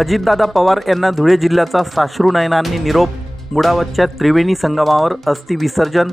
अजितदादा पवार यांना धुळे जिल्ह्याचा साश्रू नयनांनी निरोप मुडावतच्या त्रिवेणी संगमावर अस्थि विसर्जन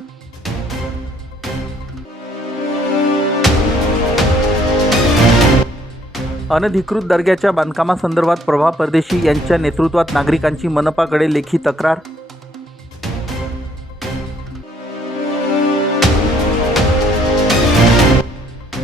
अनधिकृत दर्ग्याच्या बांधकामासंदर्भात प्रभा परदेशी यांच्या नेतृत्वात नागरिकांची मनपाकडे लेखी तक्रार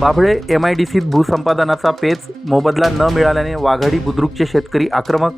बाभळे एम आय डी सीत भूसंपादनाचा पेच मोबदला न मिळाल्याने वाघाडी बुद्रुकचे शेतकरी आक्रमक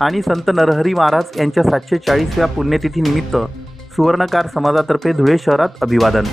आणि संत नरहरी महाराज यांच्या सातशे चाळीसव्या पुण्यतिथीनिमित्त सुवर्णकार समाजातर्फे धुळे शहरात अभिवादन.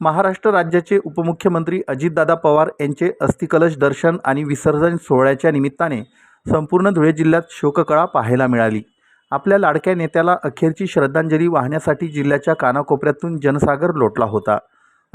महाराष्ट्र राज्याचे उपमुख्यमंत्री अजितदादा पवार यांचे अस्थिकलश दर्शन आणि विसर्जन सोहळ्याच्या निमित्ताने संपूर्ण धुळे जिल्ह्यात शोककळा पाहायला मिळाली. आपल्या लाडक्या नेत्याला अखेरची श्रद्धांजली वाहण्यासाठी जिल्ह्याच्या कानाकोपऱ्यातून जनसागर लोटला होता.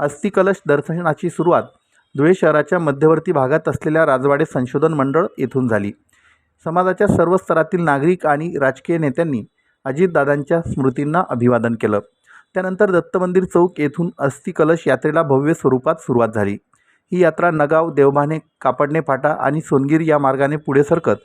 अस्थिकलश दर्शनाची सुरुवात धुळे शहराच्या मध्यवर्ती भागात असलेल्या राजवाडे संशोधन मंडळ येथून झाली. समाजाच्या सर्व स्तरातील नागरिक आणि राजकीय नेत्यांनी अजितदादांच्या स्मृतींना अभिवादन केलं. त्यानंतर दत्तमंदिर चौक येथून अस्थिकलश यात्रेला भव्य स्वरूपात सुरुवात झाली. ही यात्रा नगाव देवभाने कापडणे फाटा आणि सोनगीर या मार्गाने पुढे सरकत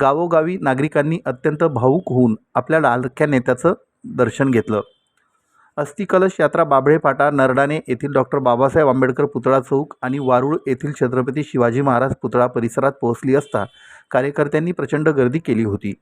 गावोगावी नागरिकांनी अत्यंत भावूक होऊन आपल्या लाडक्या नेत्याचं दर्शन घेतलं. अस्थिकलश यात्रा बाबळे फाटा नरडाणे येथील डॉक्टर बाबासाहेब आंबेडकर पुतळा चौक आणि वारुळ येथील छत्रपती शिवाजी महाराज पुतळा परिसरात पोहोचली असता कार्यकर्त्यांनी प्रचंड गर्दी केली होती.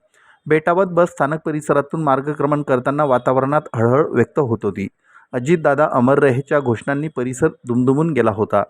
बेटावत बस स्थानक परिसरातून मार्गक्रमण करताना वातावरणात हळहळ व्यक्त होत होती. अजितदादा अमर रहेच्या घोषणांनी परिसर दुमदुमून गेला होता.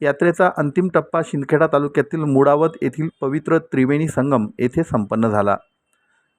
यात्रेचा अंतिम टप्पा शिंदखेडा तालुक्यातील मुडावत येथील पवित्र त्रिवेणी संगम येथे संपन्न झाला.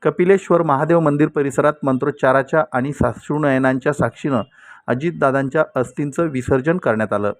कपिलेश्वर महादेव मंदिर परिसरात मंत्रोच्चाराच्या आणि साश्रुनयनांच्या साक्षीनं अजितदादांच्या अस्थींचं विसर्जन करण्यात आलं.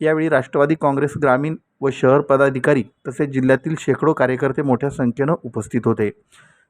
यावेळी राष्ट्रवादी काँग्रेस ग्रामीण व शहर पदाधिकारी तसेच जिल्ह्यातील शेकडो कार्यकर्ते मोठ्या संख्येनं उपस्थित होते.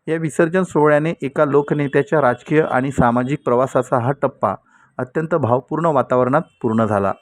या विसर्जन सोहळ्याने एका लोकनेत्याच्या राजकीय आणि सामाजिक प्रवासाचा हा टप्पा अत्यंत भावपूर्ण वातावरणात पूर्ण झाला.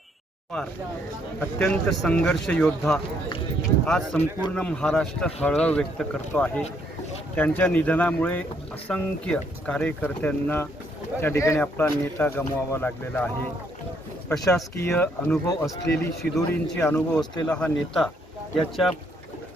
अत्यंत संघर्ष योद्धा आज संपूर्ण महाराष्ट्र हळहळ व्यक्त करतो आहे. त्यांच्या निधनामुळे असंख्य कार्यकर्त्यांना त्या ठिकाणी आपला नेता गमवावा लागलेला आहे. प्रशासकीय अनुभव असलेली शिदोरींची अनुभव असलेला हा नेता याच्या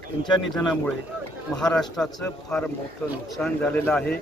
त्यांच्या निधनामुळे महाराष्ट्राचं फार मोठं नुकसान झालेलं आहे.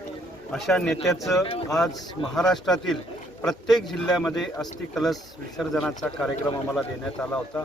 अशा नेत्याचं आज महाराष्ट्रातील प्रत्येक जिल्ह्यामध्ये अस्थिकलश विसर्जनाचा कार्यक्रम आम्हाला देण्यात आला होता.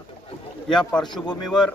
या पार्श्वभूमीवर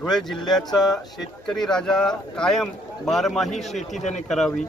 धुळे जिल्ह्याचा शेतकरी राजा कायम बारमाही शेती त्याने करावी.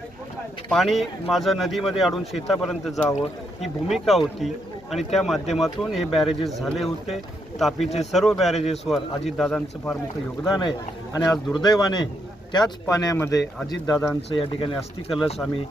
पाणी माझं नदीमध्ये अडून शेतापर्यंत जावं ही भूमिका होती आणि त्या माध्यमातून हे बॅरेजेस झाले होते. तापीचे सर्व बॅरेजेसवर अजितदादांचं फार मोठं योगदान आहे. आणि आज दुर्दैवाने त्याच पाण्यामध्ये अजितदादांचं या ठिकाणी अस्थिकलश आम्ही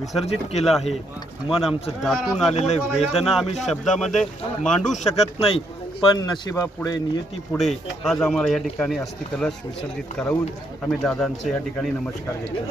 विसर्जित केलं आहे. मन आमचं दाटून आलेलं आहे. वेदना आम्ही शब्दामध्ये मांडू शकत नाही. पण नशिबापुढे नियतीपुढे आज आम्हाला या ठिकाणी अस्थिकलश विसर्जित करावून आम्ही दादांचे या ठिकाणी नमस्कार घेतले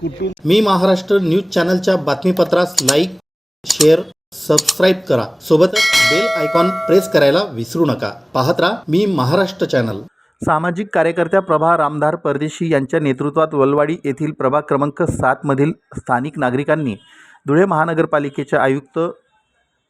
कुटुंब मी महाराष्ट्र न्यूज चॅनलच्या बातमीपत्रास लाईक शेअर सबस्क्राईब करा. सोबतच बेल आयकॉन प्रेस करायला विसरू नका. पाहत राहा मी महाराष्ट्र चॅनल. सामाजिक कार्यकर्त्या प्रभा रामधार परदेशी यांच्या नेतृत्वात वलवाडी येथील प्रभाग क्रमांक सातमधील स्थानिक नागरिकांनी धुळे महानगरपालिकेचे आयुक्त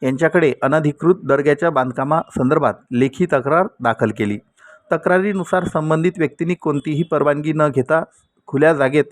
यांच्याकडे अनधिकृत दर्ग्याच्या बांधकामासंदर्भात लेखी तक्रार दाखल केली. तक्रारीनुसार संबंधित व्यक्तींनी कोणतीही परवानगी न घेता खुल्या जागेत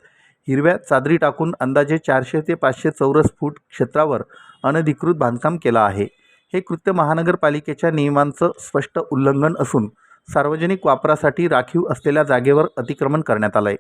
हिरव्या चादरी टाकून अंदाजे चारशे ते पाचशे चौरस फूट क्षेत्रावर अनधिकृत बांधकाम केलं आहे. हे कृत्य महानगरपालिकेच्या नियमांचं स्पष्ट उल्लंघन असून सार्वजनिक वापरासाठी राखीव असलेल्या जागेवर अतिक्रमण करण्यात आलं आहे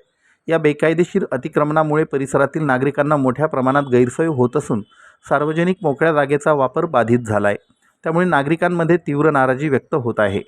या बेकायदेशीर अतिक्रमणामुळे परिसरातील नागरिकांना मोठ्या प्रमाणात गैरसोय होत असून सार्वजनिक मोकळ्या जागेचा वापर बाधित झाला आहे त्यामुळे नागरिकांमध्ये तीव्र नाराजी व्यक्त होत आहे.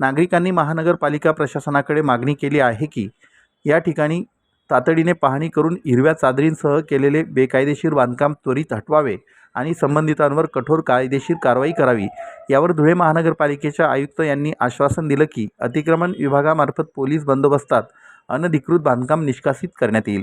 नागरिकांनी महानगरपालिका प्रशासनाकडे मागणी केली आहे की या ठिकाणी तातडीने पाहणी करून हिरव्या चादरींसह केलेले बेकायदेशीर बांधकाम त्वरित हटवावे. आणि संबंधितांवर कठोर कायदेशीर कारवाई करावी. यावर धुळे महानगरपालिकेच्या आयुक्त यांनी आश्वासन दिलं की अतिक्रमण विभागामार्फत पोलीस बंदोबस्तात अनधिकृत बांधकाम निष्कासित करण्यात येईल.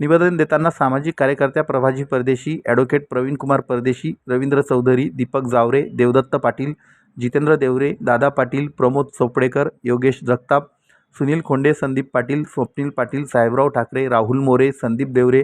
निवेदन देताना सामाजिक कार्यकर्त्या प्रभाजी परदेशी ॲडव्होकेट प्रवीणकुमार परदेशी रवींद्र चौधरी दीपक जावरे देवदत्त पाटील जितेंद्र देवरे दादा पाटील प्रमोद चोपडेकर योगेश जगताप सुनील खोंडे संदीप पाटील स्वप्नील पाटील साहेबराव ठाकरे राहुल मोरे संदीप देवरे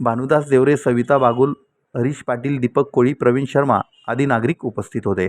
भानुदास देवरे सविता बागुल हरीश पाटील दीपक कोळी प्रवीण शर्मा आदी नागरिक उपस्थित होते.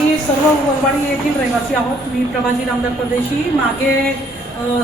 मी सर्व वलवाडी येथील रहिवासी आहोत. मी प्रभाजी रामदार परदेशी. मागे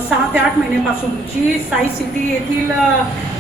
सहा ते आठ महिन्यापासून जी साई सिटी येथील अ,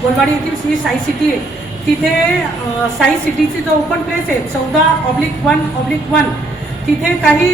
वलवाडी येथील जी साई सिटी आहे तिथे साई सिटीची जो ओपन प्लेस आहे चौदा ऑब्लिक वन ऑब्लिक वन तिथे काही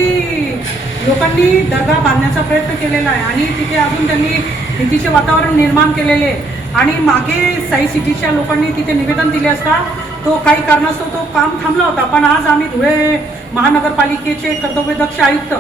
लोकांनी दर्गा बांधण्याचा प्रयत्न केलेला आहे आणि तिथे अजून त्यांनी भीतीचे वातावरण निर्माण केलेले आहे. आणि मागे साई सिटीच्या लोकांनी तिथे निवेदन दिले असता तो काही कारणास्तव तो काम थांबला होता. पण आज आम्ही धुळे महानगरपालिकेचे कर्तव्यदक्ष आयुक्त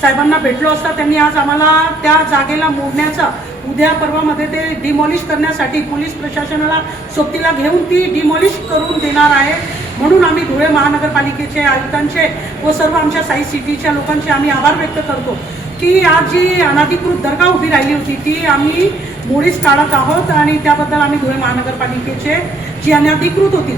साहेबांना भेटलो असता त्यांनी आज आम्हाला त्या जागेला मोडण्याचा उद्या पर्वामध्ये ते डिमॉलिश करण्यासाठी पोलीस प्रशासनाला सोबतीला घेऊन ती डिमॉलिश करून देणार आहे. म्हणून आम्ही धुळे महानगरपालिकेचे आयुक्तांचे व सर्व आमच्या साई सिटीच्या लोकांचे आम्ही आभार व्यक्त करतो की आज जी अनाधिकृत दर्गा उभी राहिली होती ती आम्ही मोडीस काढत आहोत आणि त्याबद्दल आम्ही धुळे महानगरपालिकेचे जी अनाधिकृत होती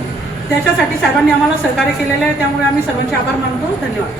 त्याच्यासाठी साहेबांनी आम्हाला सहकार्य केलेलं आहे त्यामुळे आम्ही सर्वांचे आभार मानतो. धन्यवाद.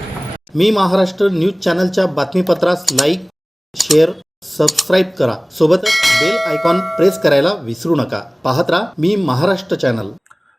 मी महाराष्ट्र न्यूज चॅनलच्या बातमीपत्रास लाईक शेअर सबस्क्राईब करा. सोबतच बेल आयकॉन प्रेस करायला विसरू नका. पाहत राहा मी महाराष्ट्र चॅनल.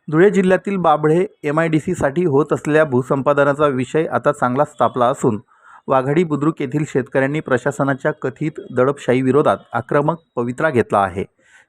धुळे जिल्ह्यातील बाबळे एम आय डी सीसाठी होत असलेल्या भूसंपादनाचा विषय आता चांगलाच तापला असून वाघाडी बुद्रुक येथील शेतकऱ्यांनी प्रशासनाच्या कथित दडपशाही विरोधात आक्रमक पवित्रा घेतला आहे.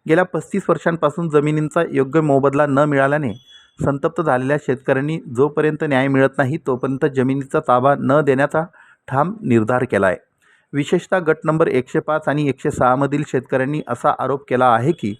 गेल्या पस्तीस वर्षांपासून जमिनींचा योग्य मोबदला न मिळाल्याने संतप्त झालेल्या शेतकऱ्यांनी जोपर्यंत न्याय मिळत नाही तोपर्यंत जमिनीचा ताबा न देण्याचा ठाम निर्धार केला आहे विशेषतः गट नंबर एकशे पाच आणि एकशे सहामधील शेतकऱ्यांनी असा आरोप केला आहे की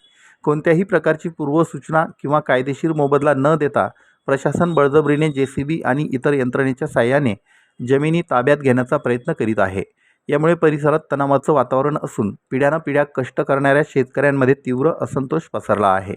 कोणत्याही प्रकारची पूर्वसूचना किंवा कायदेशीर मोबदला न देता प्रशासन बळजबरीने जे सी बी आणि इतर यंत्रणेच्या साह्याने जमिनी ताब्यात घेण्याचा प्रयत्न करीत आहे. यामुळे परिसरात तणावाचं वातावरण असून पिढ्यानपिढ्या कष्ट करणाऱ्या शेतकऱ्यांमध्ये तीव्र असंतोष पसरला आहे.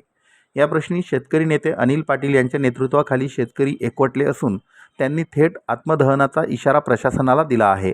या प्रश्नी शेतकरी नेते अनिल पाटील यांच्या नेतृत्वाखाली शेतकरी एकवटले असून त्यांनी थेट आत्मदहनाचा इशारा प्रशासनाला दिला आहे.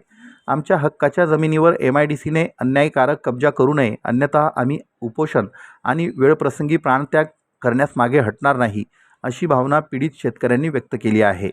आमच्या हक्काच्या जमिनीवर एम आय डी सीने अन्यायकारक कब्जा करू नये अन्यथा आम्ही उपोषण आणि वेळप्रसंगी प्राणत्याग करण्यास मागे हटणार नाही अशी भावना पीडित शेतकऱ्यांनी व्यक्त केली आहे.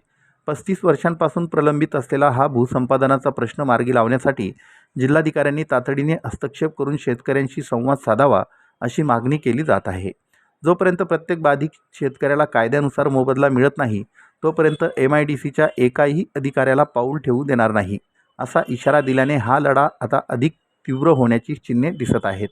पस्तीस वर्षांपासून प्रलंबित असलेला हा भूसंपादनाचा प्रश्न मार्गी लावण्यासाठी जिल्हाधिकाऱ्यांनी तातडीने हस्तक्षेप करून शेतकऱ्यांशी संवाद साधावा अशी मागणी केली जात आहे. जोपर्यंत प्रत्येक बाधित शेतकऱ्याला कायद्यानुसार मोबदला मिळत नाही तोपर्यंत एम आय डी सीच्या एकाही अधिकाऱ्याला पाऊल ठेवू देणार नाही असा इशारा दिल्याने हा लढा आता अधिक तीव्र होण्याची चिन्हे दिसत आहेत.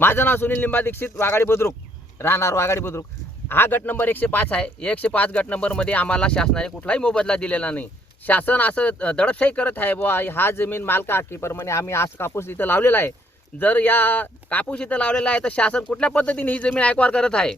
माझं नाव सुनील लिंबा दीक्षित वाघाडी बुद्रुक. राहणार वाघाडी बुद्रुक. हा गट नंबर एकशे पाच आहे. एकशे पाच गट नंबरमध्ये आम्हाला शासनाने कुठलाही मोबदला दिलेला नाही. शासन असं दडपशाही करत आहे बुवा. हा जमीन मालका हक्कीप्रमाणे आम्ही आज कापूस इथं लावलेला आहे. जर या कापूस इथं लावलेला आहे तर शासन कुठल्या पद्धतीने ही जमीन ऐकवार करत आहे?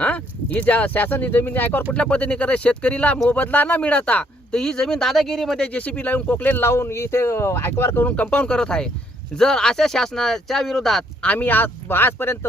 हां? ही ज्या शासन ही जमीन ऐकवार कुठल्या पद्धतीने करत शेतकरीला मोबदला न मिळता तर ही जमीन दादागिरीमध्ये जे सी पी लावून कोकले लावून इथे ऐकवार करून कंपाऊंड करत आहे. जर अशा शासनाच्या विरोधात आम्ही आज आजपर्यंत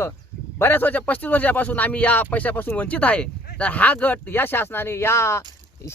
बऱ्याच वर्षा पस्तीस वर्षापासून आम्ही या पैशापासून वंचित आहे तर हा गट या शासनाने या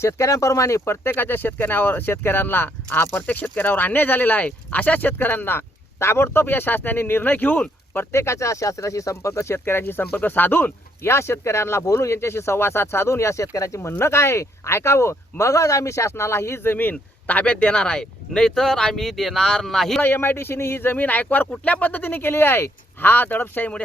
शेतकऱ्यांप्रमाणे प्रत्येकाच्या शेतकऱ्यावर शेतकऱ्यांना हा प्रत्येक शेतकऱ्यावर अन्याय झालेला आहे. अशा शेतकऱ्यांना ताबडतोब या शासनाने निर्णय घेऊन प्रत्येकाच्या शासनाशी संपर्क शेतकऱ्यांशी संपर्क साधून या शेतकऱ्यांना बोलून यांच्याशी संवाद साधून या शेतकऱ्यांचे म्हणणं काय आहे ऐकावं. मगच आम्ही शासनाला ही जमीन ताब्यात देणार आहे. नाहीतर आम्ही देणार नाही. एम आय डी सीने ही जमीन ऐकवार कुठल्या पद्धतीने केली आहे? हा दडपशाहीमुळे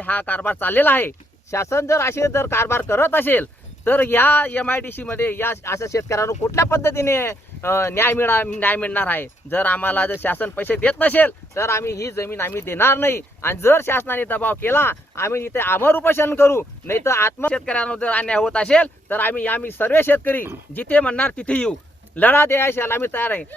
हा कारभार चाललेला आहे. शासन जर असे जर कारभार करत असेल तर या एम आय डी सीमध्ये या अशा शेतकऱ्यांना कुठल्या पद्धतीने न्याय मिळा न्याय मिळणार आहे? जर आम्हाला जर शासन पैसे देत नसेल तर आम्ही ही जमीन आम्ही देणार नाही. आणि जर शासनाने दबाव केला आम्ही इथे आमर उपोषण करू. नाही तर आत्म शेतकऱ्यांवर जर अन्याय होत असेल तर आम्ही आम्ही सर्व शेतकरी जिथे म्हणणार तिथे येऊ. लढा द्यायला आम्ही तयार आहे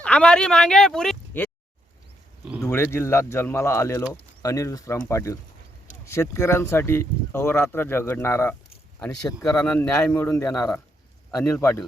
आम्हारी मागे पुरी. धुळे जिल्ह्यात जन्माला आलेलो अनिल विश्राम पाटील. शेतकऱ्यांसाठी अहोरात्र झगडणारा आणि शेतकऱ्यांना न्याय मिळवून देणारा अनिल पाटील.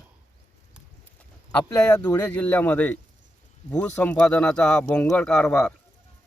आपल्या या धुळे जिल्ह्यामध्ये भूसंपादनाचा हा भोंगळ कारभार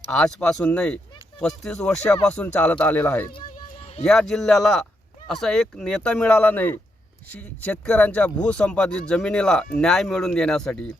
आजपासून नाही पस्तीस वर्षापासून चालत आलेला आहे. या जिल्ह्याला असा एक नेता मिळाला नाही शी शेतकऱ्यांच्या भूसंपादित जमिनीला न्याय मिळवून देण्यासाठी.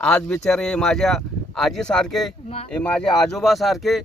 आज बिचारे माझ्या आजीसारखे हे माझे आजोबासारखे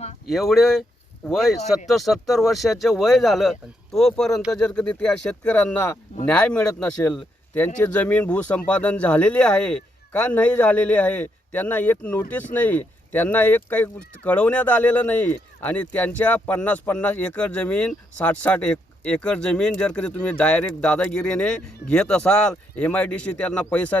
एवढे वय सत्तर सत्तर वर्षाचे वय झालं तोपर्यंत जर कधी त्या शेतकऱ्यांना न्याय मिळत नसेल त्यांची जमीन भूसंपादन झालेली आहे का नाही झालेली आहे त्यांना एक नोटीस नाही त्यांना एक काही कळवण्यात आलेलं नाही आणि त्यांच्या पन्नास पन्नास एकर जमीन साठ साठ एक एकर जमीन जर कधी तुम्ही डायरेक्ट दादागिरीने घेत असाल एम आय डी सी त्यांना पैसा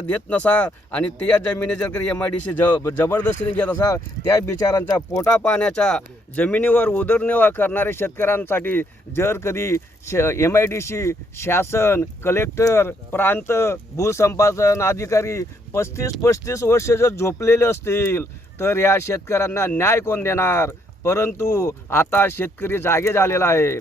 देत नसाल आणि त्या जमिनी जर कधी एम आय डी सी ज जबरदस्तीने घेत असाल त्या बिचारांच्या पोटा पाण्याच्या जमिनीवर उदरनिर्वाह करणाऱ्या शेतकऱ्यांसाठी जर कधी श एम आय डी सी शासन कलेक्टर प्रांत भूसंपादन अधिकारी पस्तीस पस्तीस वर्ष जर झोपलेले असतील तर या शेतकऱ्यांना न्याय कोण देणार? परंतु आता शेतकरी जागे झालेला आहे.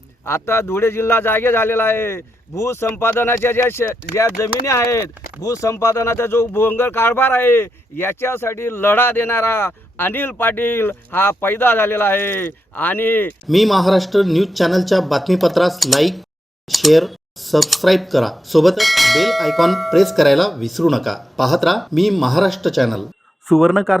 आता धुळे जिल्हा जागे झालेला आहे. भूसंपादनाच्या ज्या श ज्या जमिनी आहेत भूसंपादनाचा जो भोंगर कारभार आहे याच्यासाठी लढा देणारा अनिल पाटील हा पैदा झालेला आहे. आणि मी महाराष्ट्र न्यूज चॅनलच्या बातमीपत्रास लाईक शेअर सबस्क्राईब करा. सोबतच बेल आयकॉन प्रेस करायला विसरू नका. पाहत राहा मी महाराष्ट्र चॅनल. सुवर्णकार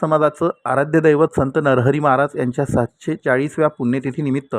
समाजाचं आराध्य दैवत संत नरहरी महाराज यांच्या सातशे चाळीसव्या पुण्यतिथीनिमित्त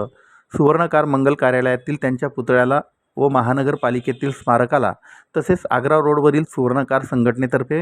सुवर्णकार मंगल कार्यालयातील त्यांच्या पुतळ्याला व महानगरपालिकेतील स्मारकाला तसेच आग्रा रोडवरील सुवर्णकार संघटनेतर्फे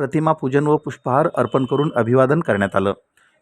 प्रतिमा पूजन व पुष्पहार अर्पण करून अभिवादन करण्यात आलं.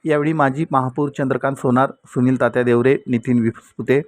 यावेळी माजी महापौर चंद्रकांत सोनार सुनील तात्या देवरे नितीन विस्पुते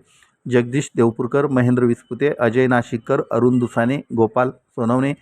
जगदीश देवपूरकर महेंद्र विस्पुते अजय नाशिककर अरुण दुसाने गोपाल सोनवणे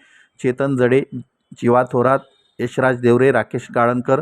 चेतन जडे जीवा थोरात यशराज देवरे राकेश गाळणकर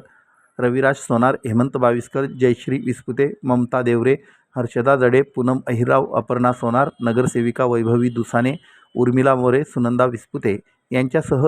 रविराज सोनार हेमंत बाविस्कर जयश्री विस्पुते ममता देवरे हर्षदा जडे पूनम अहिराव अपर्णा सोनार नगरसेविका वैभवी दुसाने उर्मिला मोरे सुनंदा विस्पुते यांच्यासह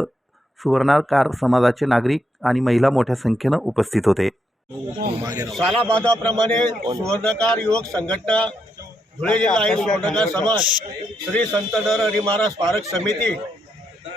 सुवर्णाकार समाजाचे नागरिक आणि महिला मोठ्या संख्येनं उपस्थित होते. सालाबादाप्रमाणे सुवर्णकार युवक संघटना धुळे जिल्हा आहे सुवर्णकार समाज श्री संत नर हरी महाराज स्मारक समिती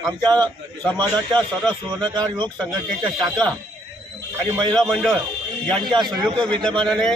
आमच्या समाजाच्या सर्व सुवर्णकार युवक संघटनेच्या शाखा आणि महिला मंडळ यांच्या संयुक्त विद्यमानाने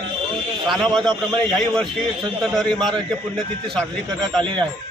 सालाबादाप्रमाणे याही वर्षी संत नरहरी महाराजांची पुण्यतिथी साजरी करण्यात आलेली आहे.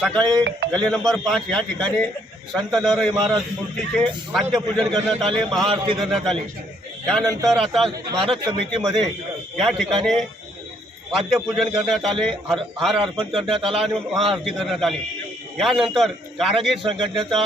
सकाळी गली नंबर पाच या ठिकाणी संत नरहरी महाराज मूर्तीचे खाद्यपूजन करण्यात आले महाआरती करण्यात आली. त्यानंतर आता स्मारक समितीमध्ये या ठिकाणी वाद्यपूजन करण्यात आले हार हार अर्पण करण्यात आला आणि महाआरती करण्यात आली. यानंतर कारागीर संघटनेचा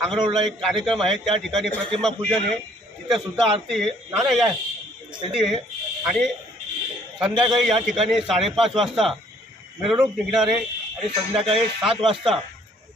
आंगरोडला एक कार्यक्रम आहे. त्या ठिकाणी प्रतिमा पूजन हे तिथे सुद्धा आरती नाना ना नाही तिथे आणि संध्याकाळी या ठिकाणी साडेपाच वाजता मिरवणूक निघणारे आणि संध्याकाळी सात वाजता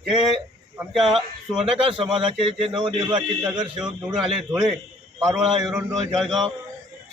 जे आमच्या सुवर्णकार समाजाचे जे नवनिर्वाचित नगरसेवक निवडून आले धुळे पारोळा एरोंडोळ जळगाव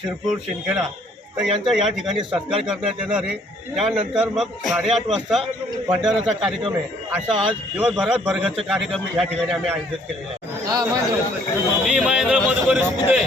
शिरपूर शिंदखेडा तर यांचा या ठिकाणी सत्कार करण्यात येणार आहे. त्यानंतर मग साडेआठ वाजता भंडाराचा कार्यक्रम आहे. असा आज दिवसभरात भरगाचा कार्यक्रम या ठिकाणी आम्ही आयोजित केलेला आहे. मी महेंद्र मधुकर स्पुते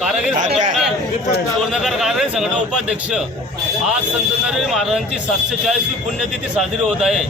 कारागीर सुवर्णकार कारागीर संघटना उपाध्यक्ष. आज संत नरहरी महाराजांची सातशे चाळीसवी पुण्यतिथी साजरी होत आहे.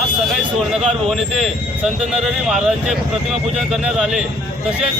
आज सकाळी सुवर्णकार भवन येथे संत नरहरी महाराजांचे प्रतिमा पूजन करण्यात आले. तसेच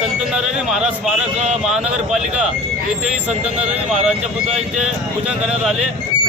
संत नरहरी महाराज स्मारक महानगरपालिका येथेही संत नरहरी महाराजांच्या पुतळ्यांचे पूजन करण्यात आले.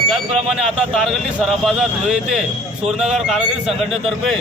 त्याचप्रमाणे आता तारगल्ली सराफ बाजार धुळे येथे सुवर्णकार कारागीर संघटनेतर्फे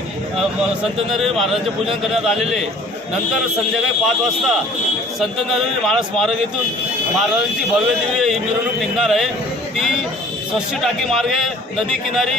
संत नरहरी महाराजांचे पूजन करण्यात आलेले. नंतर संध्याकाळी पाच वाजता संत नरहरी महाराज स्मारक येथून महाराजांची भव्य दिव्य ही मिरवणूक निघणार आहे. ती स्वच्छ टाकी मार्गे नदी किनारी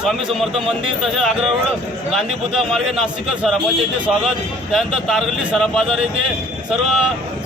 स्वामी समर्थ मंदिर तसेच आग्रा रोड गांधी पुतळा मार्गे नाशिककर सराफाचे येथे स्वागत. त्यानंतर तारगल्ली सराफ बाजार येथे सर्व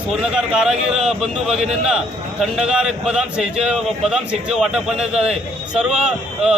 स्वर्णकार कारागीर बंधू भगिनींना थंडगार एक बदाम शेचे बदाम शेकचे वाटप करण्यात आले. सर्व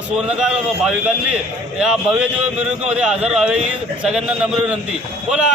स्वर्णकार भाविकांनी या भव्य दिव्य मिरवणुकीमध्ये हजर व्हावे ही सगळ्यांना नम्र विनंती. बोला.